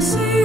see.